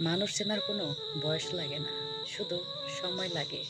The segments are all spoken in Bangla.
মানুষ চেনার কোনো বয়স লাগে না। শুধু সময় লাগে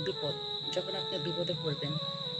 বিপদ। যখন আপনি বিপদে পড়বেন,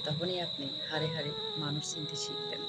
তখনই আপনি হারে হারে মানুষ চিনতে শিখবেন।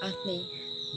আপনি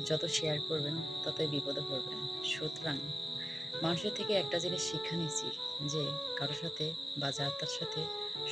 যত শেয়ার করবেন, ততই বিপদে পড়বেন। সুতরাং মানুষের থেকে একটা জিনিস শিক্ষা নিয়েছি যে, কারোর সাথে বা যাত্রার সাথে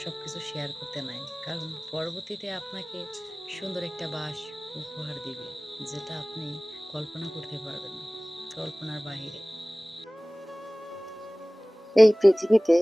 সব কিছু শেয়ার করতে নাই। কারণ পরবর্তীতে আপনাকে সুন্দর একটা বাস উপহার দিবে, যেটা আপনি কল্পনা করতে পারবেন কল্পনার বাহিরে। এই পৃথিবীতে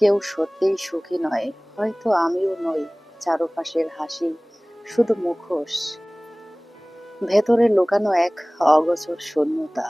কেউ সত্যিই সুখী নয়, হয়তো আমিও নই চারপাশের হাসি, শুধু মুখোশ। ভেতরে লুকানো এক অগোচর শূন্যতা,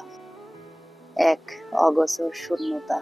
এক অগোচর শূন্যতা।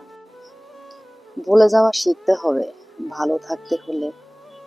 বলে যাওয়া শিখতে হবে, ভালো থাকতে হলে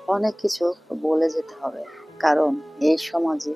অনেক কিছু বলে যেতে হবে, কারণ এই সমাজে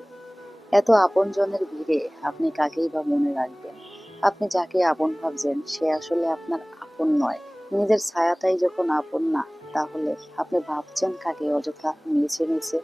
এত আপনজনের ভিড়ে আপনি কাকেই বা মনে রাখবেন? আপনি যাকে আপন ভাবছেন, সে আসলে আপনার আপন নয়। নিজের ছায়াটাই যখন আপন না তাহলে আপনি ভাবছেন কাকে? অযথা মিছে মিছে